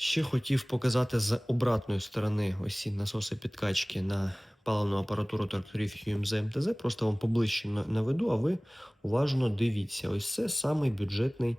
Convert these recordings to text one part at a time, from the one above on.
Ще хотів показати з обратної сторони ось ці насоси підкачки на паливну апаратуру тракторів UMZ МТЗ. Просто вам поближче наведу, а ви уважно дивіться. Ось це самий бюджетний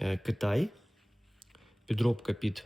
е, Китай. Підробка під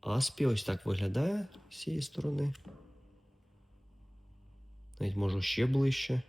Аспі. Ось так виглядає з цієї сторони. Навіть можу ще ближче.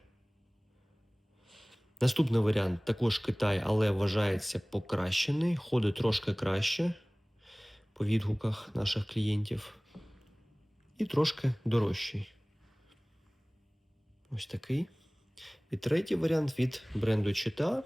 Наступний варіант також Китай, але вважається покращений. Ходить трошки краще по відгуках наших клієнтів. І трошки дорожчий. Ось такий. І третій варіант від бренду Чита.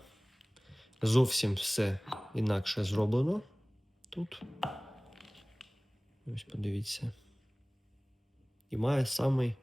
Зовсім все інакше зроблено тут. Ось подивіться. І має самий,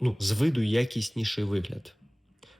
ну, з виду якісніший вигляд.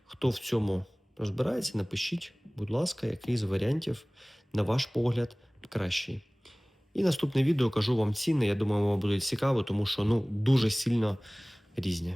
Хто в цьому розбирається, напишіть, будь ласка, який з варіантів, на ваш погляд, кращий. І наступне відео кажу вам ціни. Я думаю, вам буде цікаво, тому що ну, дуже сильно різні.